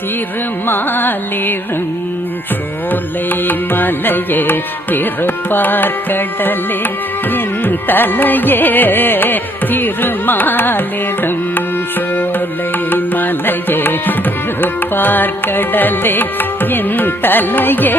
திருமாலிரும் சோலை மலையே திருப்பார்கடலே என் தலையே. திருமாலிரும் சோலை மலையே திருப்பார்கடலே என் தலையே.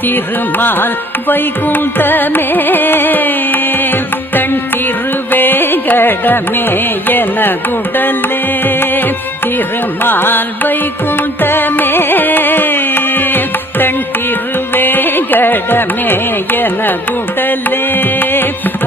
திருமால் வைகுந்தமே தன் திருவேகடமே என குடலே திருமால் வைகுந்தமே தன் திருவேங்கடமே எனதுடலே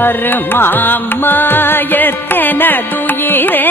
அருமாமாயத்தெனதுயிரே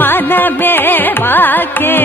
மனமே வாக்கே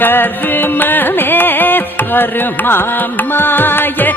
கருமமே அருமாமாயத்தெனதுயிரே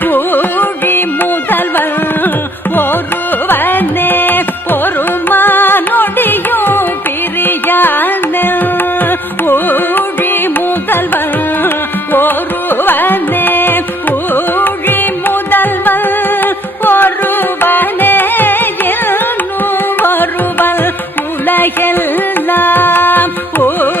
உலகெல்லாம் ஊழி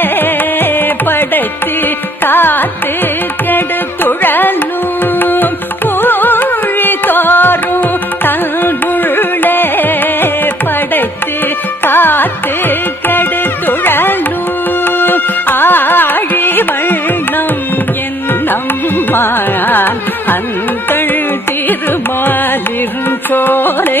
திருமாலிருஞ்சோரே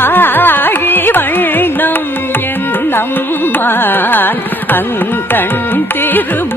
ஆகி வண்ணம் என்னம்மான் அந்தண் திருமாலிருஞ்சோலை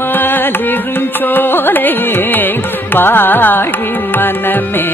வாகி மனமே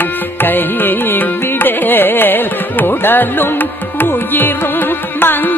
கைவிடேல் உடலும் உயிரும் மங்க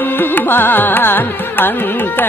அம்மான் அந்த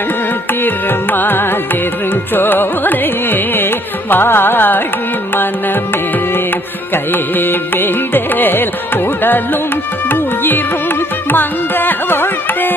திருமாலிருஞ்சோலை வாழி மனமே கைவிடேல் உடலும் உயிரும் மங்க ஒட்டே